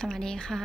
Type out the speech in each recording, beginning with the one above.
สวัสดีค่ะ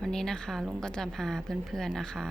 วันนี้นะคะลุงก็จะพาเพื่อนๆนะคะ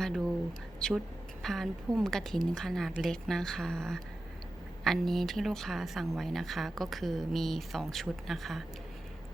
มาดูชุดพานพุ่มกระถินขนาดเล็กนะคะ อันนี้ที่ลูกค้าสั่งไว้นะคะก็คือมี 2 ชุดนะคะ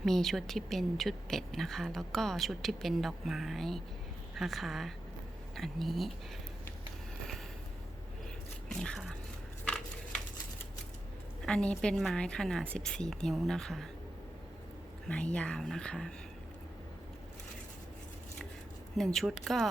มีชุดที่เป็นชุดเป็ดนะคะ แล้วก็ชุดที่เป็นดอกไม้นะคะ อันนี้นี่ค่ะ อันนี้เป็นไม้ขนาด 14 นิ้วนะคะ ม้ยาวนะคะหนึ่งชุดก็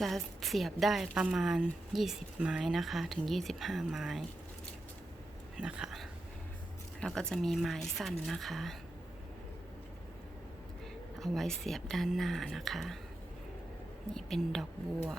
จะเสียบได้ประมาณ 20 ไม้นะคะ ถึง 25 ไม้นะคะ แล้วก็จะมีไม้สั้นนะคะ เอาไว้เสียบด้านหน้านะคะ นี่เป็นดอกบัว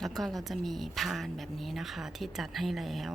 แล้วก็เราจะมีพานแบบนี้นะคะที่จัดให้แล้ว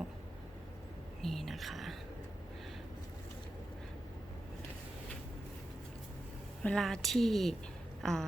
นี่นะคะ เวลาที่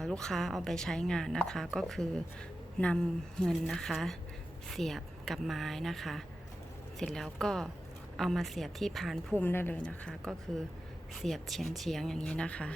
ลูกค้าเอาไปใช้งานนะคะ ก็คือนำเงินนะคะ เสียบกับไม้นะคะ เสร็จแล้วก็เอามาเสียบที่พานพุ่มได้เลยนะคะ ก็คือเสียบเฉียงเฉียงๆอย่างนี้นะคะ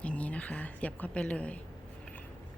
อย่างนี้นะคะ เสียบเข้าไปเลย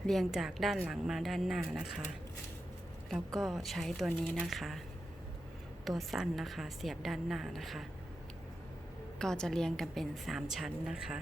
เรียงจากด้านหลังมาด้านหน้านะคะ แล้วก็ใช้ตัวนี้นะคะ ตัวสั้นนะคะ เสียบด้านหน้านะคะ ก็จะเรียงกันเป็น 3 ชั้นนะคะ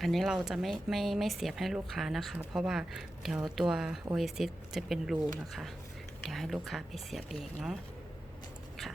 อันนี้เราจะไม่ไม่ไม่เสียบให้ลูกค้านะคะ เพราะว่าเดี๋ยวตัว Oasis จะเป็นรูนะคะ เดี๋ยวให้ลูกค้าไปเสียบเองเนาะค่ะ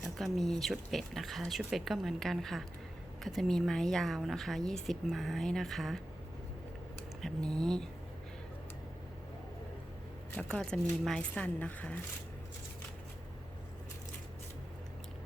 แล้วก็มีชุดเป็ดนะคะ ชุดเป็ดก็เหมือนกันค่ะ ก็จะมีไม้ยาวนะคะ 20 ไม้นะคะ แบบนี้ แล้วก็จะมีไม้สั้นนะคะ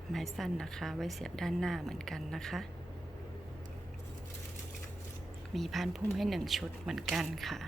ไม้สั้นนะคะ ไว้เสียบด้านหน้าเหมือนกันนะคะ มีพานพุ่มให้หนึ่งชุดเหมือนกันค่ะ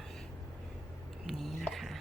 นี้นะคะ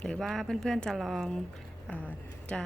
หรือว่าเพื่อนๆจะลองออจะ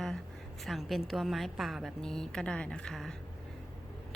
สั่งเป็นตัวไม้เปล่าแบบนี้ก็ได้นะคะ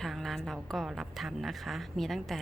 ทางร้านเราก็รับทำนะคะ มีตั้งแต่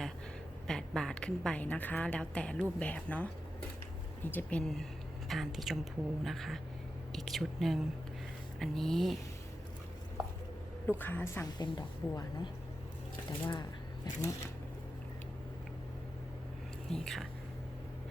8 บาทขึ้นไปนะคะ แล้วแต่รูปแบบเนาะนี่จะเป็น พานสีชมพูนะคะ อีกชุดหนึ่ง อันนี้ ลูกค้าสั่งเป็นดอกบัวเนาะแต่ว่าแบบนี้ นี่ค่ะ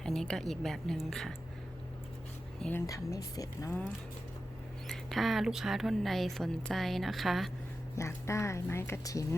อันนี้ก็อีกแบบหนึ่งค่ะ นี่ยังทำไม่เสร็จเนาะถ้าลูกค้าท่านใดสนใจนะคะ อยากได้ไม้กระถิน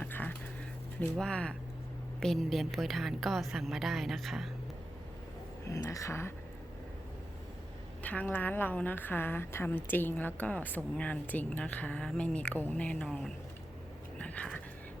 นะคะ หรือว่าเป็นเหรียญโปรยทานก็สั่งมาได้นะคะนะคะ ทางร้านเรานะคะทำจริงแล้วก็ส่งงานจริงนะคะ ไม่มีโกงแน่นอนนะคะ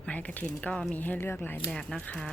ไม้กระถินก็มีให้เลือกหลายแบบนะคะ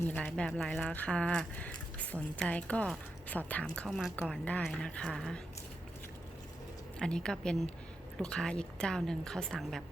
มีหลายแบบหลายราคา สนใจก็สอบถามเข้ามาก่อนได้นะคะ อันนี้ก็เป็นลูกค้าอีกเจ้าหนึ่งเขาสั่งแบบ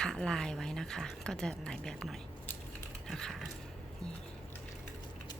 คะลายไว้นะคะ ก็จะหลายแบบหน่อยนะคะนี่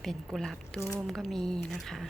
เป็นกุหลาบตูมก็มีนะคะ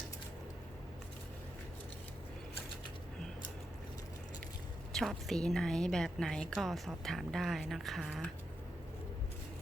ชอบสีไหนแบบไหนก็สอบถามได้นะคะ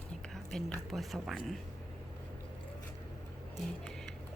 นี่ก็เป็นดอกบัวสวรรค์นี่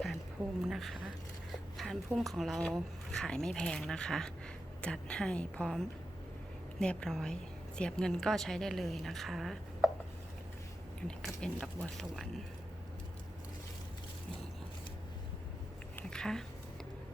พานพุ่มนะคะพานพุ่มของเราขายไม่แพงนะคะ จัดให้พร้อมเรียบร้อย เสียบเงินก็ใช้ได้เลยนะคะอันนี้ก็เป็นดอกบัวสวรรค์นี่นะคะ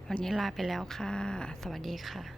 วันนี้ลาไปแล้วค่ะ สวัสดีค่ะ